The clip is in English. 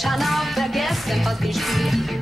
Wäschern auf vergessen, was gespielt.